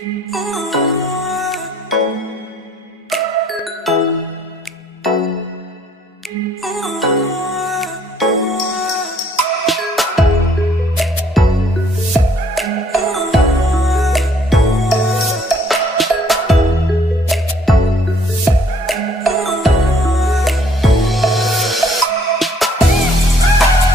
Oh.